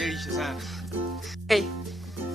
Keisha sana. Okay.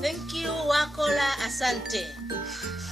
Thank you Wakola, asante.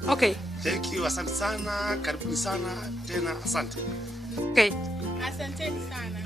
Okay. Thank you, asante sana, karibuni sana tena, asante. Okay. Asanteni sana.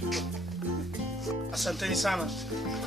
Asanteni sana,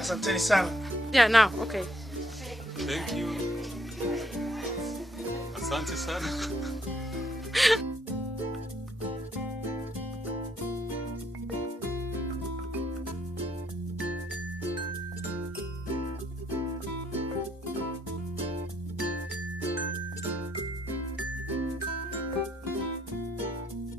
asanteni sana. Yeah, now. Okay. Thank you. Asante sana.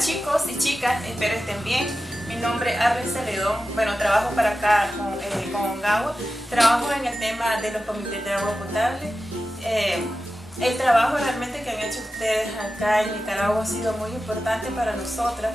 Chicos y chicas, espero estén bien. Mi nombre es Arlen Celedón. Bueno, trabajo para acá con, eh. Trabajo en el tema de los comités de agua potable. Eh, el trabajo realmente que han hecho ustedes acá en Nicaragua ha sido muy importante para nosotras,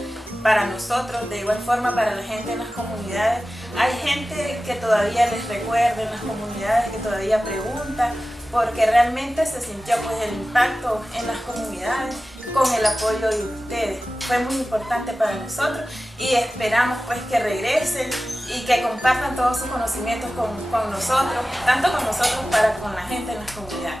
para nosotros, de igual forma para la gente en las comunidades. Hay gente que todavía les recuerda en las comunidades, que todavía pregunta, porque realmente se sintió pues el impacto en las comunidades con el apoyo de ustedes. Fue muy importante para nosotros y esperamos pues que regresen y que compartan todos sus conocimientos con, con nosotros, tanto con nosotros para con la gente en las comunidades.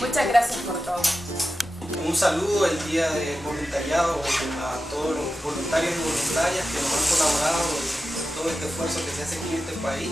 Muchas gracias por todo. Un saludo el día del voluntariado a todos los voluntarios y voluntarias que nos han colaborado en todo este esfuerzo que se hace aquí en este país.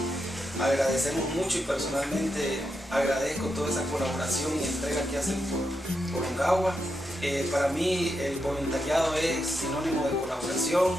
Agradecemos mucho y personalmente agradezco toda esa colaboración y entrega que hacen por, por Ongawa. Eh, para mí el voluntariado es sinónimo de colaboración,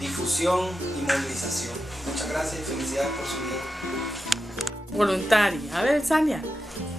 difusión y movilización. Muchas gracias y felicidades por su vida. Voluntaria. A ver, Sania.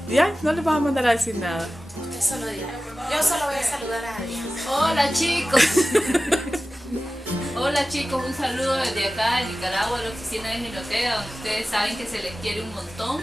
Ya, no le vas a mandar a decir nada. Yo solo. Yo solo voy a saludar a Adrián. Hola chicos. Hola chicos, un saludo desde acá de Nicaragua, la oficina de Ginotega, donde ustedes saben que se les quiere un montón.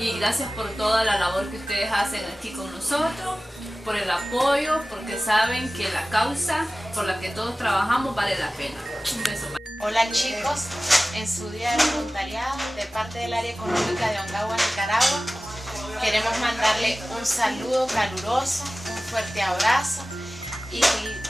Y gracias por toda la labor que ustedes hacen aquí con nosotros, por el apoyo, porque saben que la causa por la que todos trabajamos vale la pena. Un beso. Hola chicos, en su día de voluntariado de parte del área económica de Ongawa, Nicaragua, queremos mandarle un saludo caluroso, un fuerte abrazo y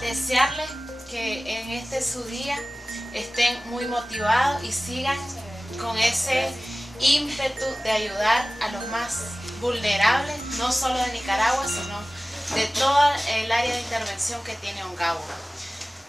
desearles que en este su día estén muy motivados y sigan con ese ímpetu de ayudar a los más vulnerables, no solo de Nicaragua, sino de toda el área de intervención que tiene Ongawa.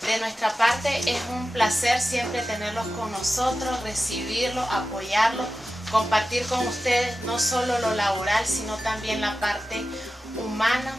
De nuestra parte es un placer siempre tenerlos con nosotros, recibirlos, apoyarlos, compartir con ustedes no solo lo laboral, sino también la parte humana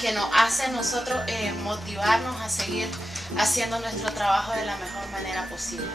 que nos hace nosotros eh, motivarnos a seguir haciendo nuestro trabajo de la mejor manera posible.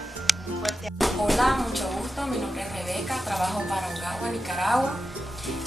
Hola, mucho gusto. Mi nombre es Rebeca, trabajo para Ongawa, Nicaragua.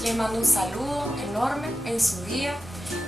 Les mando un saludo enorme en su día.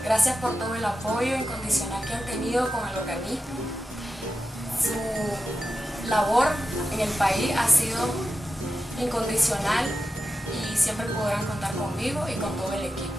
Gracias por todo el apoyo incondicional que han tenido con el organismo. Su labor en el país ha sido incondicional y siempre podrán contar conmigo y con todo el equipo.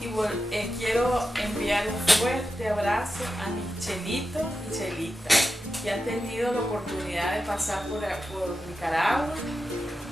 Y eh, quiero enviar un fuerte abrazo a mis chelitos y chelitas que han tenido la oportunidad de pasar por, por Nicaragua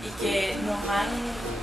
y que nos han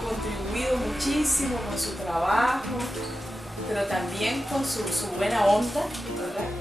contribuido muchísimo con su trabajo, pero también con su, su buena onda.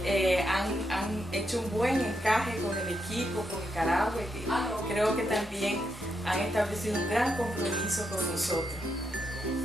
Eh, han, han hecho un buen encaje con el equipo, con Nicaragua y creo que también han establecido un gran compromiso con nosotros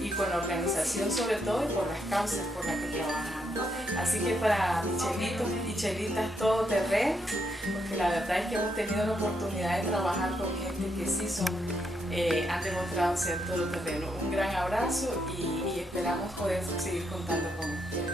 y con la organización sobre todo y por las causas por las que trabajamos. Así que para mis chelitos y chelitas todo terreno, porque la verdad es que hemos tenido la oportunidad de trabajar con gente que sí son, eh, han demostrado ser todo terreno. Un gran abrazo y, y esperamos poder seguir contando con ustedes.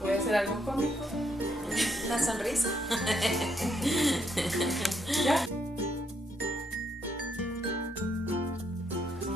¿Puede ser algo cómico? Una sonrisa. ¿Ya?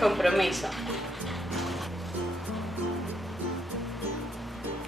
Compromiso.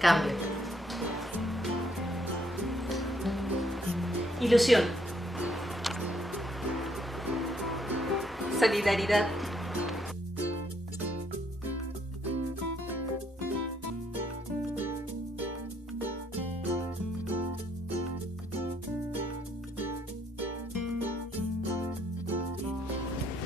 Cambio. Ilusión. Solidaridad.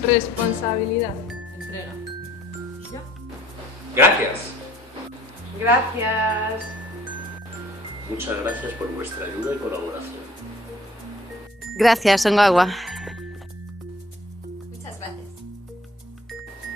Responsabilidad. Entrega. Gracias. Gracias. Muchas gracias por vuestra ayuda y colaboración. Gracias, Ongawa. Muchas gracias.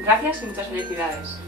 Gracias y muchas felicidades.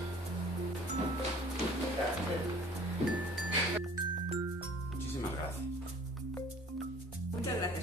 Muchísimas gracias. Muchas gracias, compañeros. Gracias.